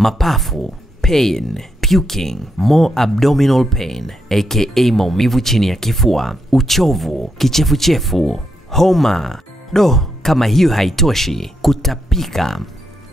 mapafu, pain, puking, more abdominal pain aka maumivu chini ya kifua, uchovu, kichefuchefu, homa. Do, kama hiyo haitoshi, kutapika,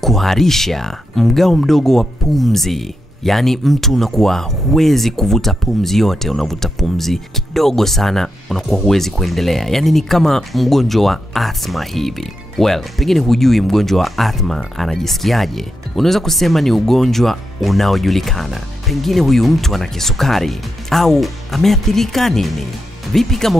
kuharisha, mgao mdogo wa pumzi, yaani mtu unakuwa huwezi kuvuta pumzi yote, unavuta pumzi kidogo sana, unakuwa huwezi kuendelea, yaani ni kama mgonjwa wa asthma hivi. Well, pengine hujui mgonjwa wa athma anajisikiaje. Unaweza kusema ni ugonjwa unaojulikana, pengine huyu mtu ana kisukari au ameathirika nini. Vipi kama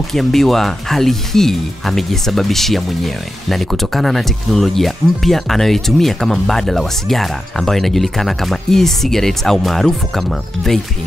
ukiambiwa hali hii amejisababishia mwenyewe na ni kutokana na teknolojia mpya anayoitumia kama mbadala wa sigara ambayo inajulikana kama e-cigarettes au maarufu kama vaping.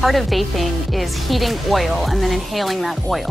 Part of vaping is heating oil and then inhaling that oil.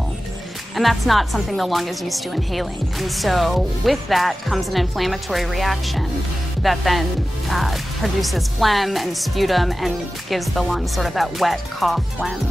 And that's not something the lung is used to inhaling. And so, with that comes an inflammatory reaction that then uh, produces phlegm and sputum and gives the lungs sort of that wet cough phlegm.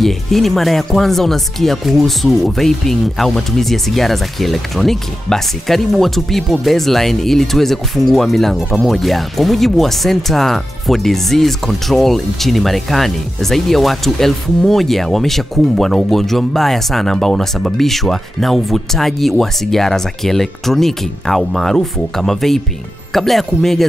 Je, yeah, hii ni mara ya kwanza unasikia kuhusu vaping au matumizi ya sigara za kielektroniki? Basi karibu Watu People Baseline ili tuweze kufungua milango pamoja. Kwa mujibu wa Center for Disease Control nchini Marekani, zaidi ya watu elfu moja wameshakumbwa na ugonjwa mbaya sana ambao unasababishwa na uvutaji wa sigara za kielektroniki au maarufu kama vaping. Kabla ya kumega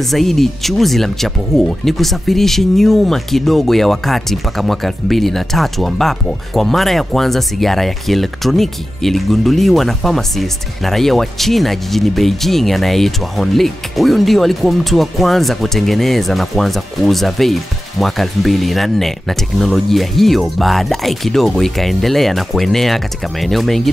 zaidi chuzi la mchapo huo, ni kusafirishe nyuma kidogo ya wakati mpaka mwaka 2003 ambapo kwa mara ya kwanza sigara ya kielektroniki iligunduliwa na pharmacist na raia wa China jijini Beijing anayeitwa Hon Lik. Huyu ndio alikuwa mtu wa kwanza kutengeneza na kuanza kuuza vape mwaka 2004 na teknolojia hiyo baadaye kidogo ikaendelea na kuenea katika maeneo mengi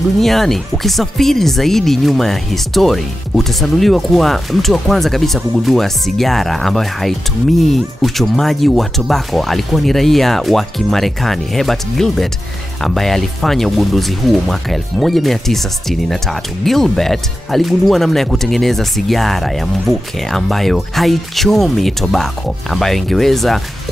duniani. Ukisafiri zaidi nyuma ya histori, utasanduliwa kuwa mtu wa kwanza kabisa kugundua sigara ambayo haitumii uchomaji wa tobako alikuwa ni raia wa Kimarekani Herbert Gilbert ambaye alifanya ugunduzi huo mwaka 1963. Gilbert aligundua namna ya kutengeneza sigara ya mvuke ambayo haichomi tobako ambayo ingeweza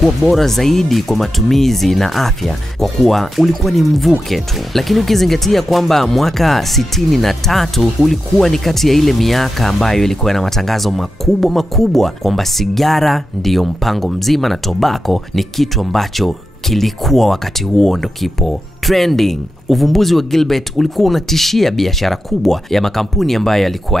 kuwa bora zaidi kwa matumizi na afya kwa kuwa ulikuwa ni mvuke tu. Lakini ukizingatia kwamba mwaka 63 ulikuwa ni kati ya ile miaka ambayo ilikuwa na matangazo makubwa makubwa kwamba sigara ndiyo mpango mzima na tobako ni kitu ambacho kilikuwa wakati huo ndo kipo trending. Uvumbuzi wa Gilbert ulikuwa unatishia biashara kubwa ya makampuni ambayo yalikuwa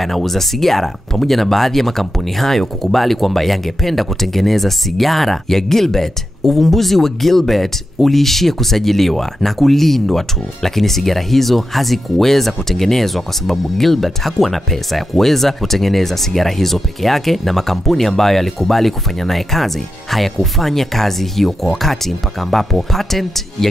yanauza sigara, pamoja na baadhi ya makampuni hayo kukubali kwamba yangependa kutengeneza sigara ya Gilbert. Uvumbuzi wa Gilbert uliishia kusajiliwa na kulindwa tu, lakini sigara hizo hazikuweza kutengenezwa kwa sababu Gilbert hakuwa na pesa ya kuweza kutengeneza sigara hizo peke yake, na makampuni ambayo yalikubali kufanya naye kazi hayakufanya kazi hiyo kwa wakati, mpaka ambapo patent ya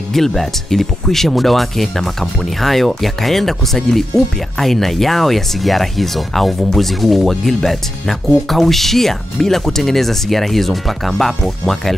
Gilbert ilipokwisha muda wake na makampuni hayo yakaenda kusajili upya aina yao ya sigara hizo au uvumbuzi huo wa Gilbert na kukaushia bila kutengeneza sigara hizo mpaka ambapo mwaka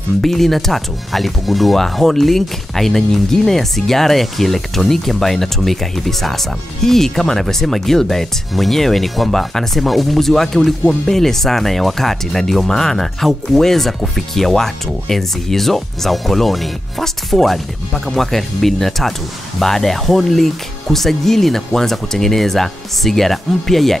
2003 alipogundua Hornlink, aina nyingine ya sigara ya kielektroniki ambayo inatumika hivi sasa. Hii kama anavyosema Gilbert mwenyewe ni kwamba anasema uvumbuzi wake ulikuwa mbele sana ya wakati na ndiyo maana haukuweza kufikia watu enzi hizo za ukoloni. Fast forward mpaka mwaka 2003 baada ya Hornlink kusajili na kuanza kutengeneza sigara mpya ya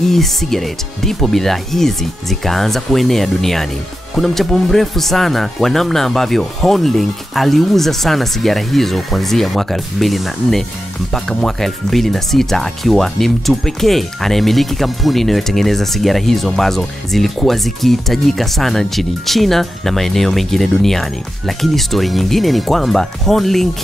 e-cigarette, ndipo bidhaa hizi zikaanza kuenea duniani. Kuna mchapo mrefu sana wa namna ambavyo Hornlink aliuza sana sigara hizo kuanzia mwaka 2004 mpaka mwaka 2006 akiwa ni mtu pekee anayemiliki kampuni inayotengeneza sigara hizo ambazo zilikuwa zikihitajika sana nchini China na maeneo mengine duniani. Lakini stori nyingine ni kwamba Hornlink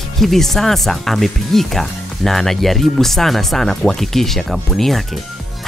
hivi sasa amepigika na anajaribu sana sana kuhakikisha kampuni yake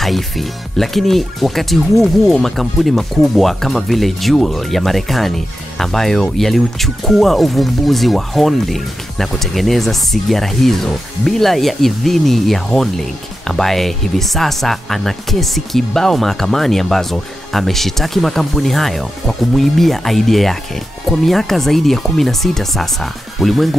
haifi. Lakini wakati huo huo makampuni makubwa kama vile Juul ya Marekani ambayo yaliuchukua uvumbuzi wa Hornlink na kutengeneza sigara hizo bila ya idhini ya Hornlink, ambaye hivi sasa ana kesi kibao mahakamani ambazo ameshitaki makampuni hayo kwa kumuibia idea yake. Kwa miaka zaidi ya 16 sasa, ulimwengu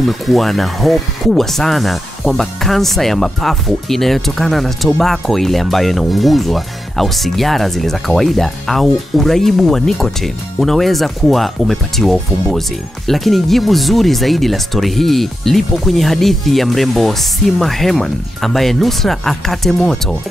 umekuwa na hope kubwa sana kwamba kansa ya mapafu inayotokana na tobako ile ambayo inaunguzwa au sigara zile za kawaida au uraibu wa nicotine unaweza kuwa umepatiwa ufumbuzi. Lakini jibu zuri zaidi la stori hii lipo kwenye hadithi ya mrembo Sima Heman ambaye nusra akate moto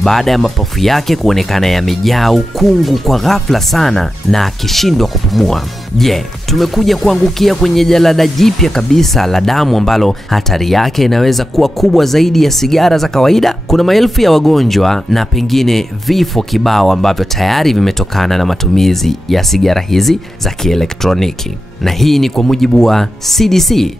baada ya mapafu yake kuonekana yamejaa ukungu kwa ghafla sana na akishindwa kupumua. Je, yeah, tumekuja kuangukia kwenye jalada jipya kabisa la damu ambalo hatari yake inaweza kuwa kubwa zaidi ya sigara za kawaida? Kuna maelfu ya wagonjwa na pengine vifo kibao ambavyo tayari vimetokana na matumizi ya sigara hizi za kielektroniki na hii ni kwa mujibu wa CDC,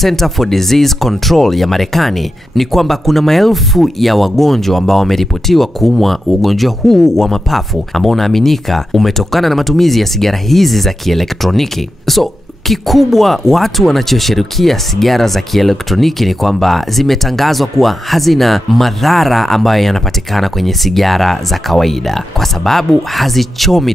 Center for Disease Control ya Marekani, ni kwamba kuna maelfu ya wagonjwa ambao wameripotiwa kuumwa ugonjwa huu wa mapafu ambao unaaminika umetokana na matumizi ya sigara hizi za kielektroniki. So kikubwa watu wanachoshirikia sigara za kielektroniki ni kwamba zimetangazwa kuwa hazina madhara ambayo yanapatikana kwenye sigara za kawaida kwa sababu hazichomi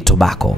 tobako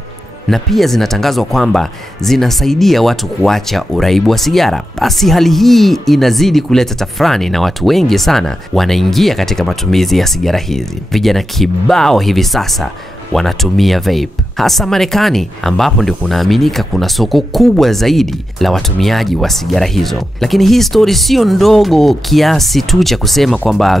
na pia zinatangazwa kwamba zinasaidia watu kuacha uraibu wa sigara. Basi hali hii inazidi kuleta tafrani na watu wengi sana wanaingia katika matumizi ya sigara hizi. Vijana kibao hivi sasa wanatumia vape hasa Marekani ambapo ndio kunaaminika kuna soko kubwa zaidi la watumiaji wa sigara hizo. Lakini hii stori sio ndogo kiasi tu cha kusema kwamba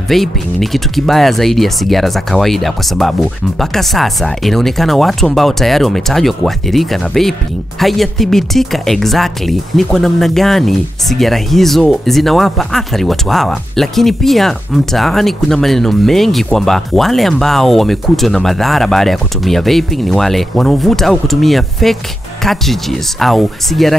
vaping ni kitu kibaya zaidi ya sigara za kawaida, kwa sababu mpaka sasa inaonekana watu ambao tayari wametajwa kuathirika na vaping, haijathibitika exactly ni kwa namna gani sigara hizo zinawapa athari watu hawa. Lakini pia mtaani kuna maneno mengi kwamba wale ambao wamekutwa na madhara baada ya kutumia vaping ni wale wanaovuta au kutumia fake cartridges au sigara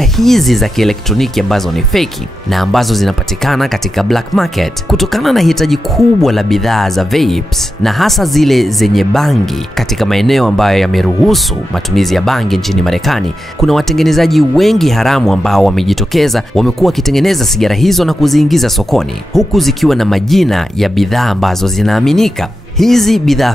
hizi za kielektroniki ambazo ni feki na ambazo zinapatikana katika black market kutokana na hitaji kubwa la bidhaa za vapes na hasa zile zenye bangi katika maeneo ambayo yameruhusu matumizi ya bangi nchini Marekani. Kuna watengenezaji wengi haramu ambao wamejitokeza, wamekuwa wakitengeneza sigara hizo na kuziingiza sokoni huku zikiwa na majina ya bidhaa ambazo zinaaminika Hizi bidhaa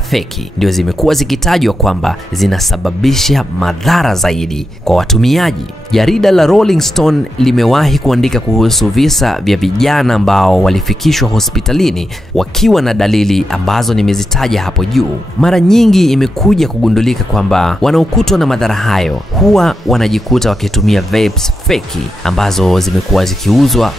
feki ndio zimekuwa zikitajwa kwamba zinasababisha madhara zaidi kwa watumiaji. Jarida la Rolling Stone limewahi kuandika kuhusu visa vya vijana ambao walifikishwa hospitalini wakiwa na dalili ambazo nimezitaja hapo juu. Mara nyingi imekuja kugundulika kwamba wanaokutwa na madhara hayo huwa wanajikuta wakitumia vapes feki ambazo zimekuwa zikiuzwa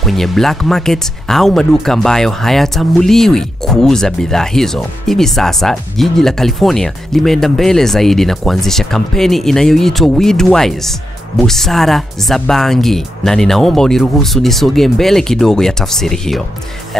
kwenye black market au maduka ambayo hayatambuliwi kuuza bidhaa hizo. Hivi sasa jiji la California limeenda mbele zaidi na kuanzisha kampeni inayoitwa Weedwise busara za bangi, na ninaomba uniruhusu nisogee mbele kidogo ya tafsiri hiyo.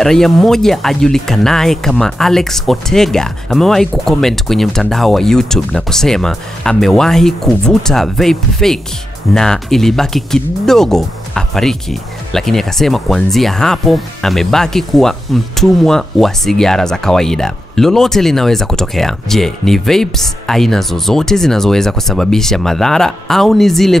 Raia mmoja ajulikanaye kama Alex Ortega amewahi kucomment kwenye mtandao wa YouTube na kusema amewahi kuvuta vape fake na ilibaki kidogo afariki, lakini akasema kuanzia hapo amebaki kuwa mtumwa wa sigara za kawaida. Lolote linaweza kutokea. Je, ni vapes aina zozote zinazoweza kusababisha madhara au ni zile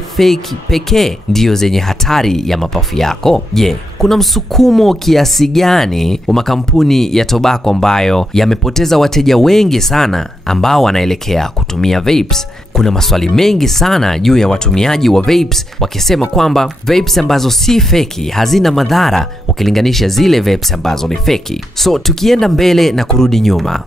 fake pekee ndiyo zenye hatari ya mapafu yako? Je, kuna msukumo kiasi gani wa makampuni ya tobako ambayo yamepoteza wateja wengi sana ambao wanaelekea kutumia vapes? Kuna maswali mengi sana juu ya watumiaji wa vapes wakisema kwamba vapes ambazo si feki hazina madhara ukilinganisha zile vapes ambazo ni feki. So tukienda mbele na kurudi nyuma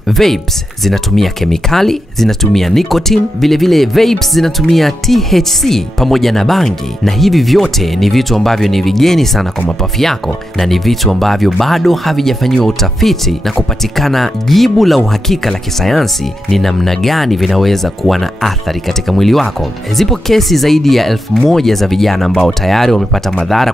Vapes zinatumia kemikali, zinatumia nicotine, vile vile vapes zinatumia THC pamoja na bangi, na hivi vyote ni vitu ambavyo ni vigeni sana kwa mapafu yako na ni vitu ambavyo bado havijafanyiwa utafiti na kupatikana jibu la uhakika la kisayansi ni namna gani vinaweza kuwa na athari katika mwili wako. Zipo kesi zaidi ya elfu moja za vijana ambao tayari wamepata madhara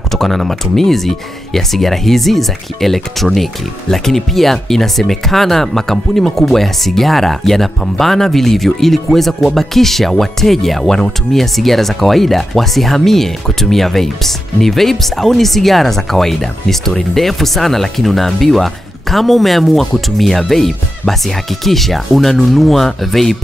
kutokana na matumizi ya sigara hizi za kielektroniki, lakini pia inasemekana makampuni makubwa ya sigara yanapambana vilivyo ili kuweza kuwabakisha wateja wanaotumia sigara za kawaida wasihamie kutumia vapes. Ni vapes au ni sigara za kawaida? Ni stori ndefu sana, lakini unaambiwa kama umeamua kutumia vape basi hakikisha unanunua vape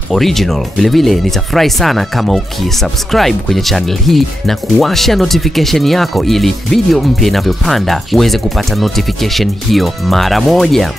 original. Vilevile nitafurahi sana kama ukisubscribe kwenye channel hii na kuwasha notification yako ili video mpya inavyopanda uweze kupata notification hiyo mara moja.